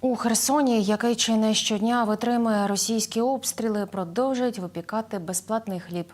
У Херсоні, який чи не щодня витримує російські обстріли, продовжують випікати безплатний хліб.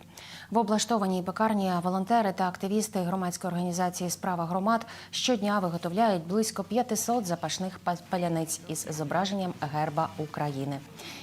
В облаштованій пекарні волонтери та активісти громадської організації Справа громад щодня виготовляють близько 500 запашних па- паляниць із зображенням герба України.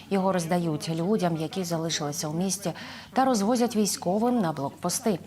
Його роздають людям, які залишилися у місті, та розвозять військовим на блокпости.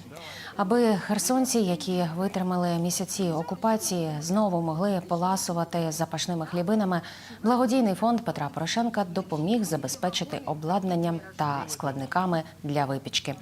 Аби херсонці, які витримали місяці окупації, знову могли поласувати запашними хлібинами, благодійний фонд Петра Порошенка допоміг забезпечити обладнанням та складниками для випічки.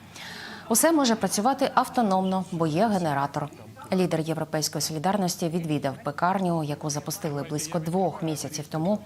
Усе може працювати автономно, бо є генератор. Лідер Європейської солідарності відвідав пекарню, яку запустили близько двох місяців тому.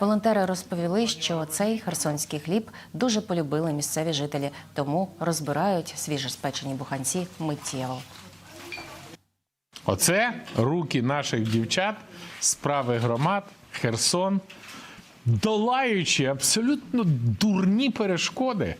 Волонтери розповіли, що цей херсонський хліб дуже полюбили місцеві жителі, тому розбирають свіжоспечені буханці миттєво. Оце руки наших дівчат, справи громад, Херсон, долаючи абсолютно дурні перешкоди.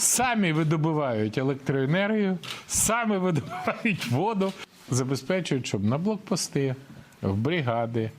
Самі видобувають електроенергію, самі видобувають воду, забезпечують, щоб на блокпости, в бригади,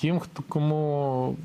тим, хто кому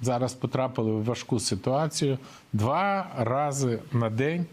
зараз потрапили в важку ситуацію, два рази на день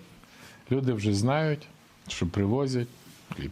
люди вже знають, що привозять хліб.